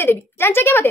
दे देवी जान चाहिए मत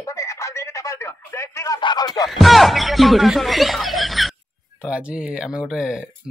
ତ ଆଜି ଆମେ ଗୋଟେ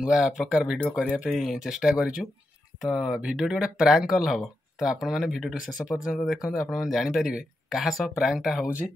ନୂଆ ପ୍ରକାର ଭିଡ଼ିଓ କରିବା ପାଇଁ ଚେଷ୍ଟା କରିଛୁ ତ ଭିଡ଼ିଓଟି ଗୋଟେ ପ୍ରାଙ୍କ କଲ୍ ହେବ ତ ଆପଣମାନେ ଭିଡ଼ିଓଟି ଶେଷ ପର୍ଯ୍ୟନ୍ତ ଦେଖନ୍ତୁ ଆପଣମାନେ ଜାଣିପାରିବେ କାହା ସହ ପ୍ରାଙ୍କଟା ହେଉଛି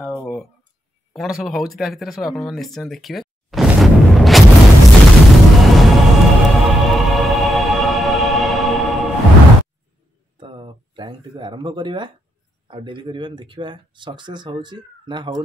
ଆଉ କ'ଣ ସବୁ ହେଉଛି ତା ଭିତରେ ସବୁ ଆପଣମାନେ ନିଶ୍ଚୟ ଦେଖିବେ ତ ପ୍ରାଙ୍କଟିକୁ ଆରମ୍ଭ କରିବା आ डेरी कर देखा सक्से ना हो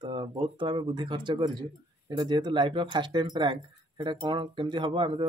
तो बहुत तो आम बुद्धि खर्च कर लाइफ फास्ट टाइम फ्रांक ये कौन केमी हम आम तो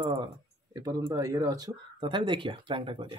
एपर्त ये अच्छा तथा देखा फ्रांकटा कर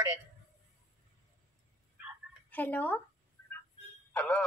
रिंग Hello Hello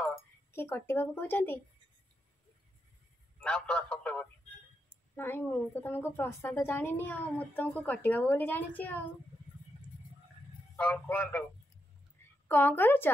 କିଏ କଟିବାବୁ କହୁଛନ୍ତି ନାଇଁ ମୁଁ ତ ତମକୁ ପ୍ରସାଦ ଜାଣିନି ଆଉ ମୁଁ ତମକୁ କଟିବାବୁ ବୋଲି ଜାଣିଛି ଆଉ କଣ କରୁଛ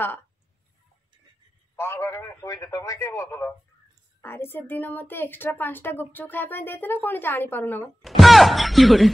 ଆରେ ସେଦିନ ମତେ ଏକ୍ସଟ୍ରା ପାଞ୍ଚଟା ଗୁପଚୁପ ଖାଇବା ପାଇଁ ଦେଇଥିଲ କଣ ଜାଣିପାରୁନ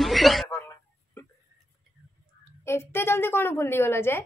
ଏତେ ଜଲ୍ଦି କଣ ଭୁଲିଗଲ ଯେ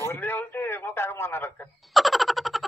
ভুলে যাচ্ছে ମୁଁ କାହାକୁ ମନେ ରଖେ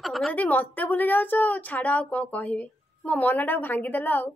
ତମେ ଯଦି ମତେ ଭୁଲି ଯାଉଛ ଛାଡ ଆଉ କଣ କହିବି ମୋ ମନଟାକୁ ଭାଙ୍ଗିଦେଲ ଆଉ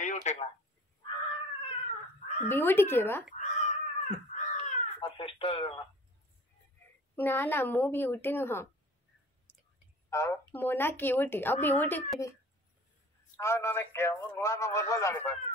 ବିୟୁଟି ନା ବିୟୁଟି କିଏ ବା ମୋ ସିଷ୍ଟର ନା ନା ମୁଁ ବିୟୁଟି ନୁହଁ ମୋ ନା କିଉଟି ଆଉ ବିୟୁଟି ହଁ ନା ନା କେ ମୁଁ ନୂଆ ନମ୍ବର ଜାଣିପାରୁନି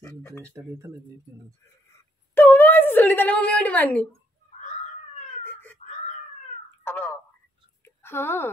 ସେ ଡ୍ରେସଟା ଦେଇଥିଲେ ବି ପିନ୍ଧୁଛି বললি তাহলে মম্মি ওটি পাননি ହଁ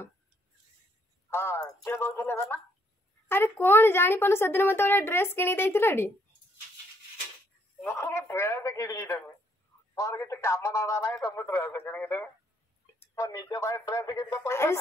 ଆରେ କଣ ଜାଣିପାରୁନ ସେଦିନ ମତେ ଗୋଟେ ଡ୍ରେସ୍ କିଣି ଦେଇଥିଲ ଟି ଆରେ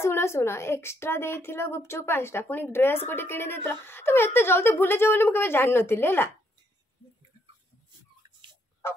ଶୁଣ ଶୁଣ ଏକ୍ସଟ୍ରା ଦେଇଥିଲ ଗୁପଚୁପ ପାଞ୍ଚଟା ପୁଣି ଡ୍ରେସ୍ ଗୋଟେ କିଣି ଦେଇଥିଲ ତମେ ଏତେ ଜଲ୍ଦି ଭୁଲିଯିବ ବୋଲି ମୁଁ କେବେ ଜାଣିନଥିଲି ହେଲା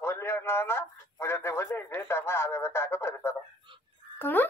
ଭୁଲି ନା ନା ମୁଁ ଯଦି ଭୁଲି ଯାଇଛି ତମେ ଆଉ ଏବେ କାହାକୁ ଧରିପାର କଣ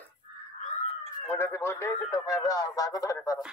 ମୁଁ ଯଦି ଭୁଲି ଯାଇଛି ତମେ ଏବେ ଆଉ କାହାକୁ ଧରିପାର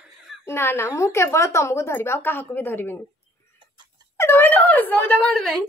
ନା ନା ମୁଁ କେବଳ ତମକୁ ଧରିବି ଆଉ କାହାକୁ ବି ଧରିବିନି ତମେ ହସଉଛ କଣ ପାଇଁ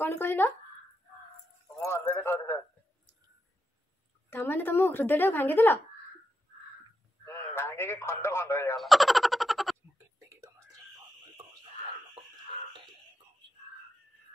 କଣ କହିଲ ମୁଁ ଅଲରେଡି ଧରି ସାରିଛି ତାମାନେ ତମ ହୃଦୟଟା ଭାଙ୍ଗିଦେଲ ଭାଙ୍ଗିକି ଖଣ୍ଡ ଖଣ୍ଡ ହେଇଗଲା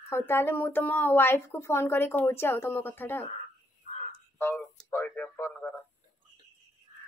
ହଉ ତାହେଲେ ମୁଁ ତମ ୱାଇଫକୁ ଫୋନ୍ କରି କହୁଛି ଆଉ ତମ କଥାଟା ଆଉ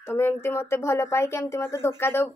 ତମେ ଏମିତି ମତେ ଭଲ ପାଇକି ଏମିତି ମତେ ଧୋକା ଦଉ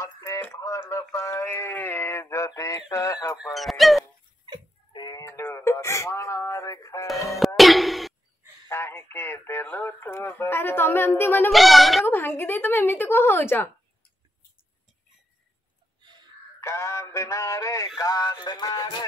ମତେ ଭଲ ପାଇ ଯଦି ଆରେ ତମେ ଏମିତି ମାନେ ମୋ ମନଟାକୁ ଭାଙ୍ଗି ଦେଇ ତମେ ଏମିତି କଣ ହଉଛ कांदना रे कांदना रे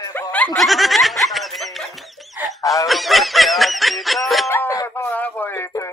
ଆଉ ନୂଆ ବହିତେ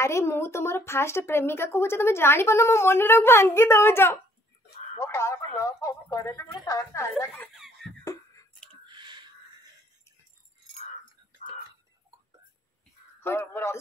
ଆରେ ମୁଁ ତମର ଫାଷ୍ଟ ପ୍ରେମିକା କହୁଛ ତମେ ଜାଣିପାରୁନ ମୋ ମନରେ ଭାଙ୍ଗି ଦଉଛ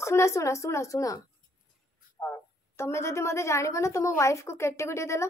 ଶୁଣ ଶୁଣ ଶୁଣ ଶୁଣ ତମେ ଯଦି ମୋତେ ଜାଣିବ ନା ତମ ୱାଇଫ୍ କୁ କେଟେଗୋରି ଦେଲ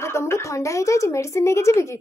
ଆରେ ତମକୁ ଥଣ୍ଡା ହେଇଯାଇଛି ମେଡିସିନ ନେଇକି ଯିବି କି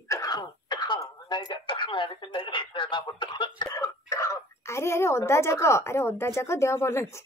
ଆରେ ଆରେ ଅଦା ଯାକ ଆରେ ଅଦା ଯାକ ଦେହ ଭଲ ଅଛି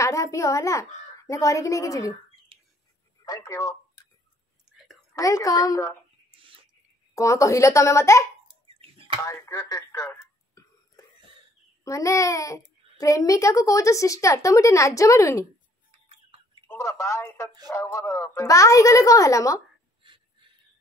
କାଢା ପିଅ ହେଲା ନା କରିକି ନେଇକି ଯିବି ୱେଲକମ୍ କ'ଣ କହିଲ ତମେ ମୋତେ ମାନେ ପ୍ରେମିକାକୁ କହୁଛ ସିଷ୍ଟର ତମେ ଟିକେ ନାଜ ମାରୁନି ବାହା ହେଇଗଲେ କଣ ହେଲା ମ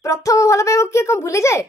ପ୍ରଥମ ଭଲ ପାଇବ କିଏ କଣ ଭୁଲିଯାଏ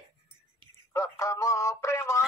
ପ୍ରଥମ ପ୍ରେମ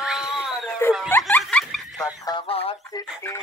ପ୍ରଥମ ଚିଠି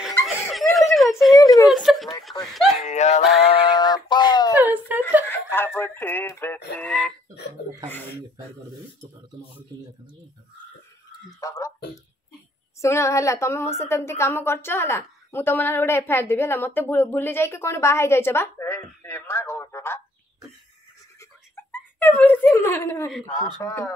ଶୁଣ ହେଲା ତମେ ମୋ ସହିତ ଏମିତି କାମ କରିଛ ହେଲା ମୁଁ ତମ ନାଁରେ ଗୋଟେ ଏଫଆଇଆର ଦେବି ହେଲା ମତେ ଭୁଲି ଯାଇକି କଣ ବାହା ହେଇଯାଇଛ ବା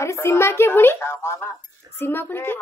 ଆରେ ସୀମା କିଏ ପୁଣି ସୀମା ପୁଣି କିଏ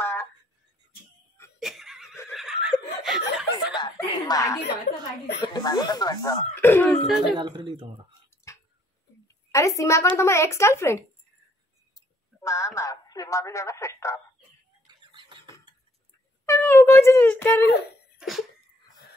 ଆରେ ସୀମା କଣ ତମର ଏକ୍ସ ଗାର୍ଲଫ୍ରେଣ୍ଡ না না শ্রীমালি যাবে সিস্টার আমি ও কইছে সিস্টার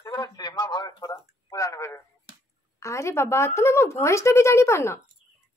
এবার শ্রীমা ভয়েস পুরা ମୁଁ ଜାଣିପାରିବିନି ଆରେ ବାବା ତମେ ମୋ ଭଏସଟା ବି ଜାଣିପାରୁନ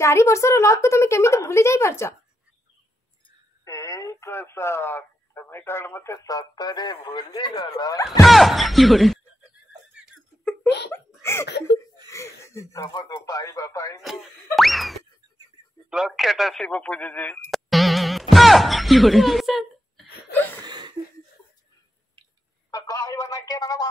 ଚାରି ବର୍ଷର ଲଭ୍କୁ ତମେ କେମିତି ଭୁଲି ଯାଇପାରୁଛ ତମେ କଣ ମତେ ସତରେ ଭୁଲିଗଲ ତମକୁ ପାଇବା ପାଇଁ ମୁଁ लक्षात शिव पूजेजी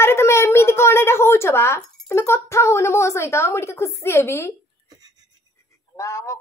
আরে তুমি এমিতি কোন এটা হউছ বা তুমি কথা হউন মো সহিত মু টিকে খুশি হেবি মো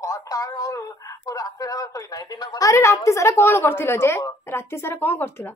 আরে রাতে সারা কোন করছিল যে রাতে সারা কোন করছিল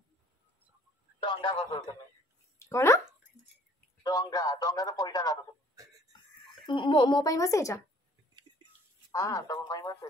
কোন ডঙ্গা ডঙ্গা তো পয়সা কাটছিল মো মো পাই মাসে যা Ah, estamos mais você.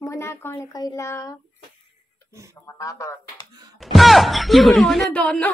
Mona con le coila. Mona donna. Ah! Mona donna.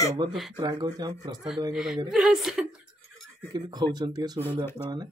ଜବରଦସ୍ତ ପ୍ରାଙ୍କ ହେଉଛି ଆମ ପ୍ରସାଦ ଭାଇଙ୍କ ପାଖରେ କିନ୍ତୁ କହୁଛନ୍ତି ଟିକେ ଶୁଣନ୍ତୁ ଆପଣମାନେ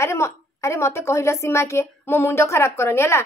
ଆରେ ଆରେ ମତେ କହିଲ ସୀମା କିଏ ମୋ ମୁଣ୍ଡ ଖରାପ କରନି ହେଲା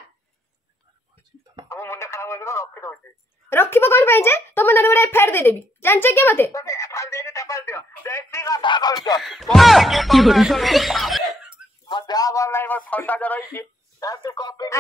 ରଖିବ କଣ ପାଇଁ ଯେ ତମ ନାରେ ଗୋଟେ ଏଫଆଇଆର ଦେଇଦେବି ଜାଣିଛ କିଏ ମତେ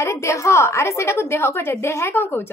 আরে দেহ আরে সেটাকু দেহ কহ দেহ কଣ କହୁଛ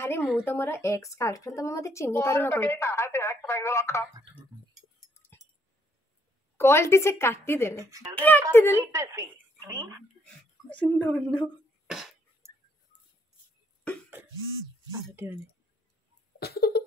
ଆରେ ମୁଁ ତମର ଏକ୍ସ ଗାର୍ଲଫ୍ରେଣ୍ଡ ତମେ ମତେ ଚିହ୍ନି ପାରୁନ କଲ୍ଟି ସେ କାଟିଦେଲେ କାଟିଦେଲେ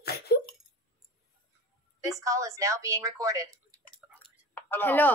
ଆରେ This call is now being recorded. Hello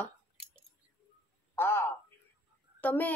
हां ତମେ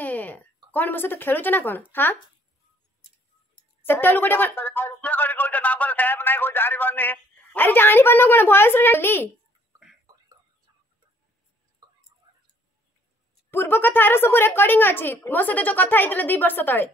କଣ ମୋ ସହିତ ଖେଳୁଛ ନା କଣ ହଁ ସେତେବେଳୁ ଗୋଟେ କଣ ଆରେ ଜାଣିପାରୁନ କଣ ଭଏସରେ ଜାଣିଲି ପୂର୍ବ କଥାର ସବୁ ରେକର୍ଡିଂ ଅଛି ମୋ ସହିତ ଯୋଉ କଥା ହେଇଥିଲେ ଦି ବର୍ଷ ତଳେ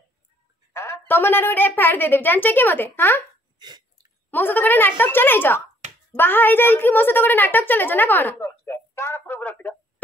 ତମ ନାଁରେ ଗୋଟେ ଏଫଆଇଆର ଦେଇଦେବି ଜାଣିଛ କି ମତେ ହଁ ମୋ ସହିତ ଗୋଟେ ନାଟକ ଚଲେଇଛ ବାହା ହେଇଯାଇକି ମୋ ସହିତ ଗୋଟେ ନାଟକ ଚଲେଇଛ ନା କଣ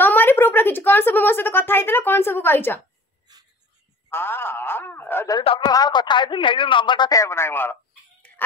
ତମରି ପ୍ରୁଫ ରଖିଛି କଣ ସବୁ ମୋ ସହିତ କଥା ହେଇଥିଲ କଣ ସବୁ କହିଛ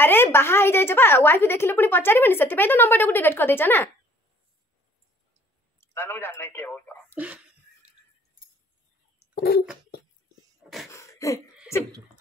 ଆରେ ବାହା ହେଇଯାଇଛ ବା ୱାଇଫ ଦେଖିଲେ ପୁଣି ପଚାରିବନି ସେଥିପାଇଁ ତ ନମ୍ବରଟାକୁ ଡିଲେଟ କରିଦେଇଛ ନା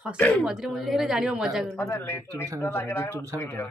ମଝିରେ ମଝିରେ ଜାଣିବ ମଜା କରୁ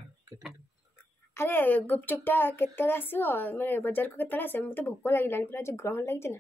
ଆରେ ଗୁପଚୁପ୍ଟା କେତେବେଳେ ଆସିବ ମାନେ ବଜାରକୁ କେତେବେଳେ ଆସିବ ମୋତେ ଭୋକ ଲାଗିଲାଣି ପୁରା ଆଜି ଗ୍ରହଣ ଲାଗିଛି ନା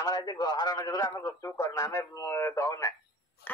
ଆମର ଆଜି ଗ୍ରହଣ ଯୋଗୁଁ ଆମେ ଗୁପଚୁପ୍ କରୁନା ଆମେ ଦଉନା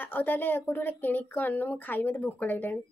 ଆଉ ତାହେଲେ କୋଉଠି ଗୋଟେ କିଣିକି କ'ଣ ମୁଁ ଖାଇବି ମୋତେ ଭୋକ ଲାଗିଲାଣି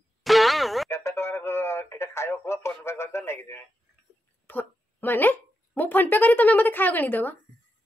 କେତେ ଟଙ୍କାର କିଛି ଖାଇବ କୁହ ଫୋନ୍ ପେ କରିଦେବ ନେଇକି ଯିବି ମାନେ ମୁଁ ଫୋନ୍ ପେ କରି ତମେ ମୋତେ ଖାଇବାକୁ ଆଣିକି ଦେବ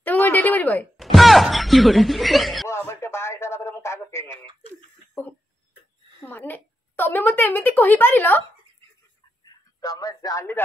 ତମେ କ'ଣ ଡେଲିଭରି ବୟ ମୁଁ ଅବଶ୍ୟ ବାହା ହେଇସାରିଲା ପରେ ମୁଁ କାହାକୁ କିଣିନି ମାନେ ତମେ ମୋତେ ଏମିତି କହିପାରିଲ ଆମେ ଜାଣିର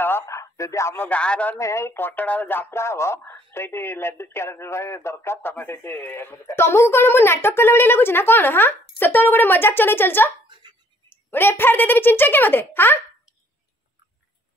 ଯଦି ଆମ ଗାଁର ନୁହେଁ ପଟଣାର ଯାତ୍ରା ହବ ସେଇଠି ଲେଡିସ୍ କ୍ୟାରେକ୍ଟର ଦରକାର ତମେ ସେଇଠି ତମକୁ କଣ ମୁଁ ନାଟକ କଲା ଭଳିଆ ଲାଗୁଛି ନା କଣ ହଁ ସେତେବେଳେ ଗୋଟେ ମଜାକ ଚଲେଇ ଚାଲିଛ ଗୋଟେ ଏଫଆଇଆର ଦେଇଦେବି ଚିଞ୍ଚ କି ମତେ ହଁ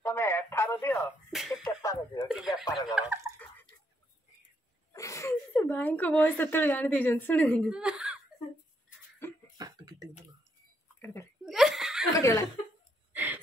ତମେ ଏଫଆଇଆର ଦିଅ କି ପେପାର ଦିଅ କି ବେପାର କର ସେ ଭାଇଙ୍କ ଭଏସ୍ ସେତେବେଳେ ଜାଣି ଦେଇଛନ୍ତି ଶୁଣି ଦେଇଛନ୍ତି କାଟିଦେଲା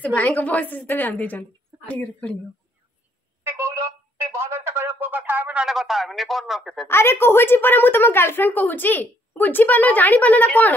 ସେ ଭାଇଙ୍କ ଭଏସ ସେତେ ଜାଣି ଦେଇଛନ୍ତି ଆରେ କହୁଛି ପରା ମୁଁ ତମ ଗାର୍ଲଫ୍ରେଣ୍ଡ କହୁଛି ବୁଝିପାରୁନ ଜାଣିପାରୁନ ନା କଣ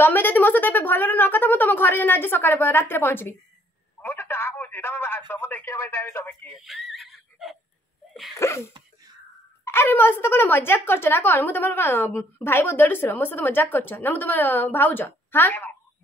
ତମେ ଯଦି ମୋ ସହିତ ଏବେ ଭଲରେ ନ କଥା ମୁଁ ତମ ଘରେ ଜଣ ଆଜି ସକାଳେ ରାତିରେ ପହଞ୍ଚିବି ମୁଁ ତ ଚାହୁଁଛି ତମେ ଆସ ମୁଁ ଦେଖିବା ପାଇଁ ଚାହିଁବି ତମେ କିଏ আরে মো সহ কোন মজাক করছ না কোন মু তোমার ভাই বো দেড়ুসর মো সহ মজাক করছ না মু তোমার ভাউজ হ্যাঁ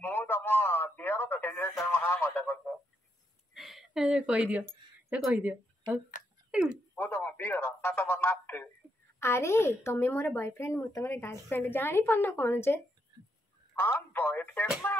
মু তম দিয়র তো সেই হ্যাঁ মজাক করছ আরে কই দিও তো কই দিও আরে তুমি মোর বয়ফ্রেন্ড মু তোমার গার্লফ্রেন্ড জানি পড় না কোন যে হ্যাঁ বয়ফ্রেন্ড না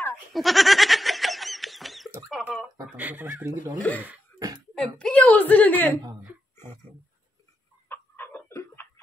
ତମେ କଣ ସ୍ତ୍ରୀକି ଡରୁଛ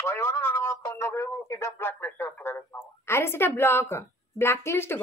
ଆରେ ସେଟା ବ୍ଲକ ବ୍ଲାକ୍ ଲିଷ୍ଟ କ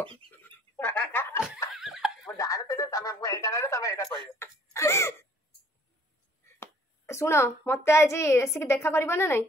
ଶୁଣ ମତେ ଆଜି ଆସିକି ଦେଖା କରିବ ନା ନାଇଁ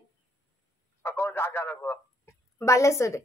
ବାଲେଶ୍ୱରରେ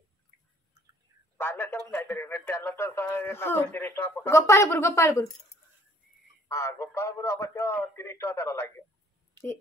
ଗୋପାଳପୁର ଗୋପାଳପୁର ଗୋପାଳପୁର ଅବଶ୍ୟ ତିରିଶ ଟଙ୍କା ତେଲ ଲାଗିବ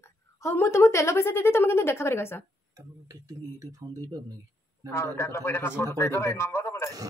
ହଉ ମୁଁ ତମକୁ ତେଲ ପଇସା ଦେଇଦେବି ତମେ କିନ୍ତୁ ଦେଖା କରିକି ଆସ তারপর কেটে নিয়ে এটা ফোন দেই পাব নাকি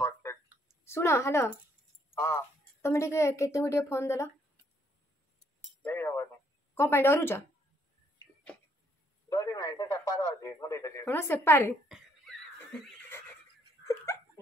শুন হ্যালো তুমি টিকে কেটিঙ্কু টিকে ফোন দেল কম পাই ডরুছ কোন সেপারে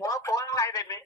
ମୋ ଫୋନ୍ ମାରିଦେବି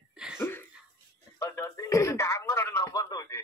ଯଦି କାମ କର ଗୋଟେ ନମ୍ବର ଦଉଛି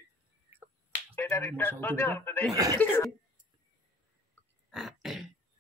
ସେଇଟା ରିଚାର୍ଜ କରିଦିଅ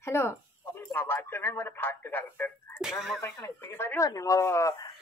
ହ୍ୟାଲୋ ನಿಮ್ಮ ಮೇಲೆ ಫಾಸ್ಟ್ ಆಗುತ್ತೆ ನಿಮ್ಮ ಪೈಸೆ ಎತ್ತಿಗೆ ପାରିବ ನಿಮ್ಮ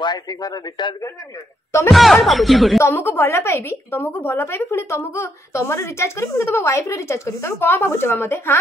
ୱାଇಫೈଙ୍କର ରିଚାର୍ଜ କରିପାରିବ ତମେ କଣ ଭାବୁଛ ତମକୁ ଭଲ ପାଇବି ତମକୁ ଭଲ ପାଇବି ପୁଣି ତମକୁ ତମର ରିଚାର୍ଜ କରିବି ପୁଣି ତମ ୱାଇଫର ରିଚାର୍ଜ କରିବି ତମେ କଣ ଭାବୁଛ ବା ମତେ ହଁ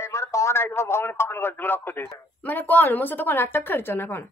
ଏ ମୋର ଫୋନ୍ ଆଇଛି ମୋ ଭଉଣୀ ଫୋନ୍ କରୁଛି ମୁଁ ରଖୁଛି ମାନେ କଣ ମୋ ସହିତ କଣ ନାଟକ ଖେଳୁଛ ନା କଣ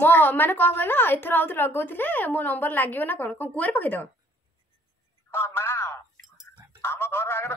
ମୋ ମାନେ କଣ କହିଲ ଏଥର ଆଉ ଥରେ ଲଗଉଥିଲେ ମୋ ନମ୍ବର ଲାଗିବ ନା କଣ କଣ କୁଆରେ ପକେଇଦବ ହଁ ମା ସେଥିରେ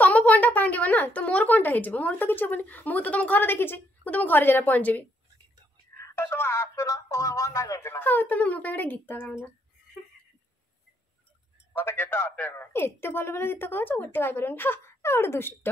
ତମ ଫୋନଟା ଭାଙ୍ଗିବ ନା ତ ମୋର କଣଟା ହେଇଯିବ ମୋର ତ କିଛି ହବନି ମୁଁ ତ ତମ ଘର ଦେଖିଛି ମୁଁ ତମ ଘରେ ଯାଇ ପହଞ୍ଚିବି ହଉ ତମେ ମୋ ପାଇଁ ଗୋଟେ ଗୀତ ଗାଉନ ଏତେ ଭଲ ଭଲ ଗୀତ କହୁଛ ଗୋଟେ ଗାଇପାରିବନି ଗୋଟେ ଦୁଷ୍ଟ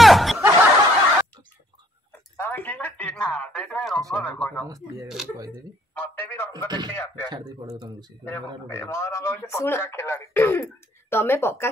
କଣ ତମେ ପକ୍କା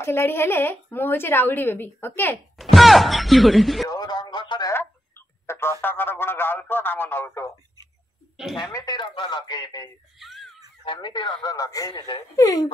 ଖେଳାଡି ହେଲେ ମୁଁ ହଉଛି ରାଉଡି ବେବି ଓକେ ଯୋଉ ରଙ୍ଗରେ ପ୍ରଶାସନ ଗୁଣ ଗାଉଥିବ ନାମ ନଉଥିବ ଏମିତି ରଙ୍ଗ ଲଗେଇବି ଏମିତି ରଙ୍ଗ ଲଗେଇବି ଯେ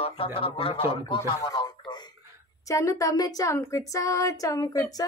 ପ୍ରଶାସନ ଗୁଣ ଗାଉଥିବ ଚାନୁ ତମେ ଚମକୁଛ ଚମକୁଛ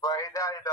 Baida itu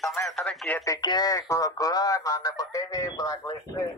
Kami ada kia tiki, gua gua, mana pakai ni blacklist ni.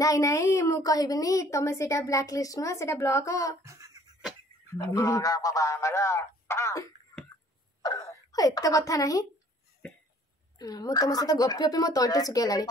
ନାଇଁ ନାଇଁ ମୁଁ କହିବିନି ତମେ ସେଇଟା ବ୍ଲାକ୍ ଲିଷ୍ଟ ନୁହଁ ସେଇଟା ବ୍ଲକ ହଁ ଏତେ କଥା ନାହିଁ ମୁଁ ତମ ସହିତ ଗପି ଗପି ମୋ ତଣ୍ଟି ଶୁଖେଇଲାଣି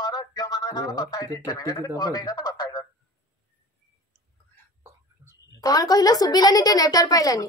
କଣ କହିଲ ଶୁଭିଲାନି ଟିକେ ନେଟୱାର୍କ ପାଇଲାନି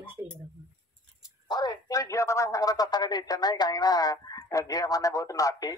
अरे एक्चुअली झिया बना हमरा कथा कहते इच्छा नहीं कहीं ना झिया बहुत नाटी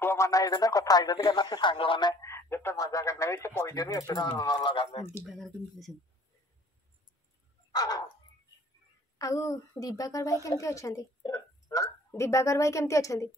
पुआ माने ये ना कथा आई जदी कहना से सांग माने जब मजा करने से कोई जो नहीं इतना न लगा दे ଆଉ ଦିବାକର ଭାଇ କେମିତି ଅଛନ୍ତି ଦିବାକର ଭାଇ କେମିତି ଅଛନ୍ତି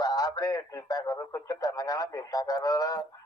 ବାପରେ ଦିବାକର ଖୋଜୁଛ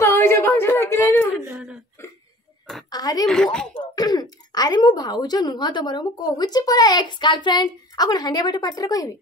भाऊच्या भाऊच्या ଲାଗିଲାଣି ଆରେ ମୁଁ ଆରେ ମୁଁ ଭାଉଜ ନୁହଁ ତମର ମୁଁ କହୁଛି ପରା ଏକ୍ସ ଗାର୍ଲଫ୍ରେଣ୍ଡ ଆଉ କଣ ହାଣ୍ଡିଆ ବାଟ ପାଟିରେ କହିବି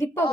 ଦୀପକ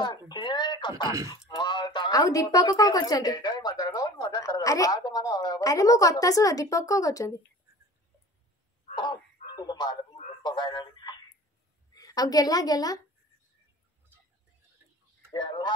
ଆଉ ଦୀପକ କଣ କରୁଛନ୍ତି ଆରେ ଆରେ ମୋ କଥା ଶୁଣ ଦୀପକ କଣ କରୁଛନ୍ତି ଆଉ ଗେଲା ଗେଲା ଗେଲା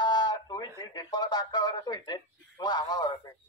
ଶୋଇଛି ଦୀପକ ତାଙ୍କ ଘରେ ଶୋଇଛି ମୁଁ ଆମ ଘରେ ଶୋଇଛି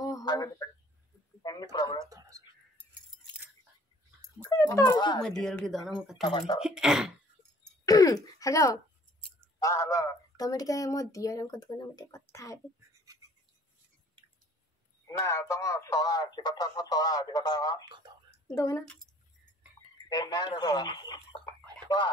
ଓହୋ ଏମିତି ପ୍ରୋବ୍ଲେମ ମୋ ଦିଅରକୁ ଦଣ ମୁଁ କଥା ହେବି ହ୍ୟାଲୋ ତମେ ଟିକେ ମୋ ଦିଅରଙ୍କ ଦୋକାନ ମୁଁ ଟିକେ କଥା ହେବି ନା ତମ ଶଳା ଅଛି କଥା ମୋ ଶଳା ଅଛି କଥା ଦଉନା ଏ ନା ଶଳା ଶଳା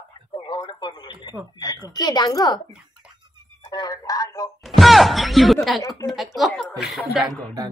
কে ডাঙ্গ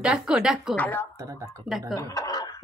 ডাকো ডাকো ডাকো ডাকো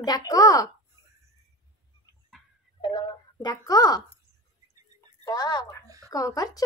ডাকো ডাকো କଣ କରୁଛ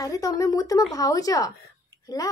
ଆରେ ତମେ ମୁଁ ତମ ଭାଉଜ ହେଲା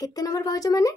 କେତେ ନମ୍ବର ଭାଉଜ ମାନେ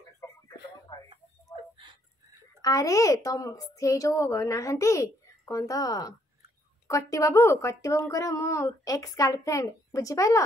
ଆରେ ତମ ସେଇ ଯେଉଁ ନାହାନ୍ତି କ'ଣ ତ କଟି ବାବୁ କଟି ବାବୁଙ୍କର ମୁଁ ଏକ୍ସ ଗାର୍ଲଫ୍ରେଣ୍ଡ ବୁଝିପାରିଲ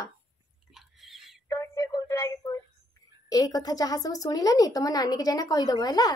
ଏଇ କଥା ଯାହା ସବୁ ଶୁଣିଲନି ତମ ନାନୀକି ଯାଇନା କହିଦବ ହେଲା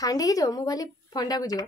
ଫାଣ୍ଡିକି ଯିବ ମୁଁ କହିଲି ଫଣ୍ଡାକୁ ଯିବ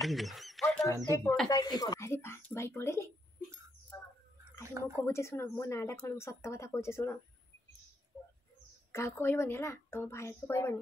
ଆରେ ଭାଇ ପଡ଼ିଲେ ଆରେ ମୁଁ କହୁଛି ଶୁଣ ମୋ ନାଁଟା କ'ଣ ସତ କଥା କହୁଛି ଶୁଣ का कहबनी है तुम भाई को कहबनी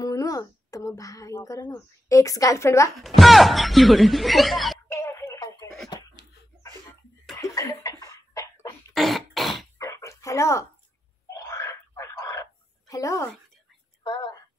मु नुह तुम भाई न एक्स गर्लफ्रेंड बा हेलो हेलो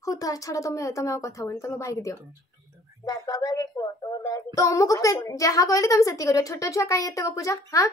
हो तो छाड़ तुम तुम कथ तुम भाई को दि तुम को जहाँ कहले तुम से छोट छुआ कहीं गपुच हाँ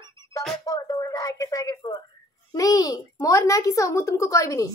नहीं मोर ना किस मु तुमको भी नहीं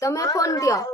तमे हाँ, फोन दियो हाँ,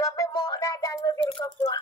तबे मोरा जानले फिर को पुआ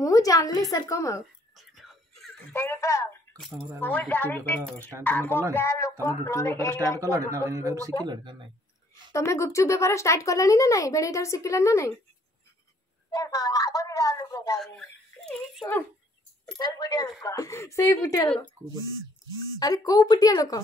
मु जान ले सर कम आओ तमे तो, गुपचुप व्यापार स्टार्ट कलणी ना बेले इटा सिखिल ना नाही सही पुटिया ଲୋକ ଆରେ କୋଉ ପୁଟିଆ ଲୋକ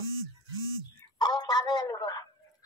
ହଁ ହଁ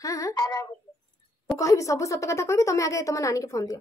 ମୁଁ କହିବି ସବୁ ସତ କଥା କହିବି ତମେ ଆଗେ ତମ ନାନୀକି ଫୋନ ଦିଅ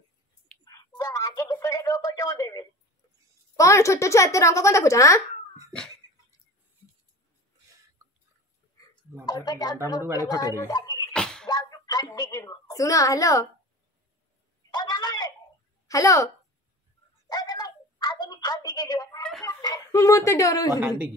କଣ ଛୋଟ ଛୁଆ ଏତେ ରଙ୍ଗ କଣ ଦେଖୁଛ ହଁ ଶୁଣ ହ୍ୟାଲୋ ହ୍ୟାଲୋ ମତେ ଡରଉଛି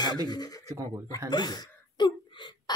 ହାଣ୍ଡି କି ସେ କ'ଣ କହୁଛି ହାଣ୍ଡି କି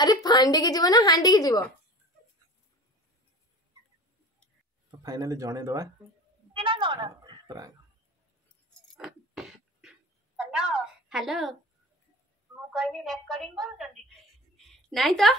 ଆରେ ଫାଣ୍ଡି କି ଯିବ ନା ହାଣ୍ଡି କି ଯିବ ଫାଇନାଲି ଜଣେ ଦବା ହ୍ୟାଲୋ ମୁଁ କହିଲି ରେକର୍ଡିଂ କରୁଛନ୍ତି ନାଇଁ ତ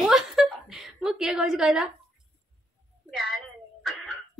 ମୁଁ ମୁଁ କିଏ କହୁଛି କହିଲ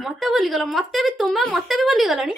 ମତେ ଭୁଲିଗଲ ମତେ ବି ତୁମେ ମତେ ବି ଭୁଲିଗଲଣି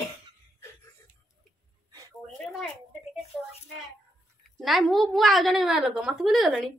ନାଇଁ ମୁଁ ମୁଁ ଆଉ ଜଣେ ନୂଆ ଲୋକ ମତେ ଭୁଲିଗଲଣି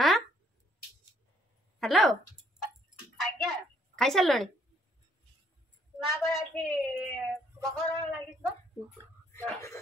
ହଁ ହ୍ୟାଲୋ ଖାଇସାରିଲଣି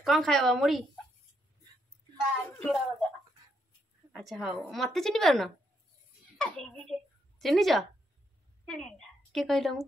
କଣ ଖାଇବ ମୁଢ଼ି ଆଚ୍ଛା ହଉ ମତେ ଚିହ୍ନି ପାରୁନ ଚିହ୍ନିଛ କିଏ କହିଲ ମୁଁ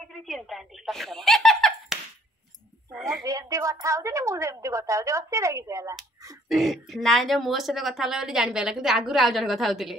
ଆଉ ନାଇଁ ଯେ ମୋ ସହିତ କଥା ହେଲା ବୋଲି ଜାଣିପାରିଲା କିନ୍ତୁ ଆଗରୁ ଆଉ ଜଣେ କଥା ହଉଥିଲେ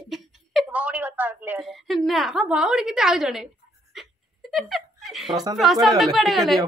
ନା ହଁ ଭଉଣୀ କିନ୍ତୁ ଆଉ ଜଣେ ପ୍ରଶାନ୍ତ କୁଆଡେ ଗଲେ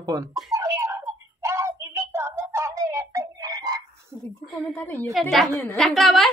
ଟାକଲା ବୟ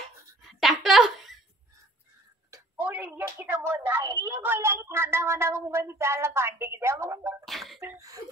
ଟାକଲା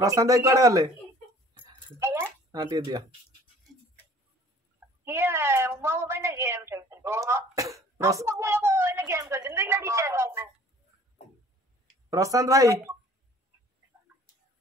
ପ୍ରଶାନ୍ତ କୁଆଡେ ଗଲେ हाँ दे दिया ये प्रशांत भाई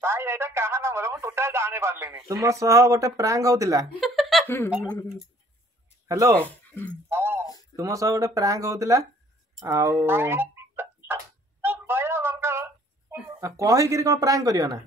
भाई एटा कहा ना मोर टोटल जाने पारलेनी तुम सह गोटे प्रांग होतिला हेलो तुम सह गोटे प्रांग होतिला ଆଉ हाँ। କହିକିରି କଣ ପ୍ରାଙ୍ଗ କରିବ ନା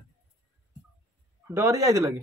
ଡରି ଯାଇଥିଲ କି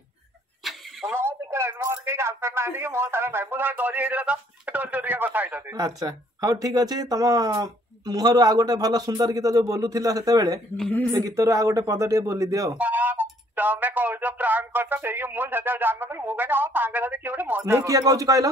ଆଚ୍ଛା ହଉ ଠିକ ଅଛି ତମ ମୁହଁରୁ ଆଉ ଗୋଟେ ଭଲ ସୁନ୍ଦର ଗୀତ ଯୋଉ ବୋଲୁଥିଲ ସେତେବେଳେ ସେ ଗୀତରୁ ଆଉ ଗୋଟେ ପଦ ଟିକେ ବୋଲି ଦିଅ ତମେ କହୁଛ ପ୍ରାଙ୍କ କରୁଛ ସେଇ ମୁଁ ସେତେବେଳେ ଜାଣିନଥିଲି ମୁଁ କହିଲି ହଁ ସାଙ୍ଗସାଥି କିଏ ଗୋଟେ ମୁଁ କିଏ କହୁଛି କହିଲ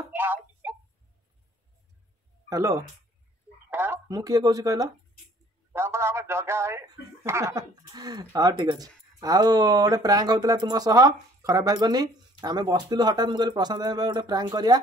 ହ୍ୟାଲୋ ମୁଁ କିଏ କହୁଛି କହିଲ ଆମ ଜଗା ଭାଇ ହଉ ଠିକ ଅଛି आए प्रांग होता तुम सह खराब भावनी आम बसलु हटात मुझे प्रशांत गोटे प्रांग कराया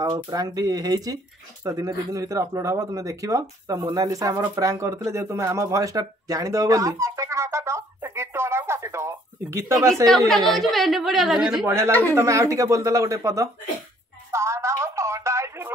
आउ प्रांगी तो दिन दिन दिन भर अपलोड हम तुम्हें देख तो मोनालीसा आम प्रांग करते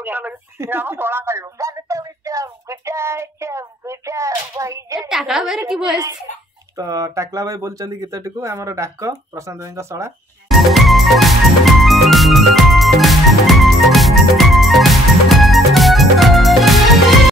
बढ़िया लगे तुम आगे ତ ଟାକଲା ଭାଇ ବୋଲୁଛନ୍ତି ଗୀତଟିକୁ ଆମର ଡାକ ପ୍ରଶାନ୍ତ ଭାଇଙ୍କ ଶଳା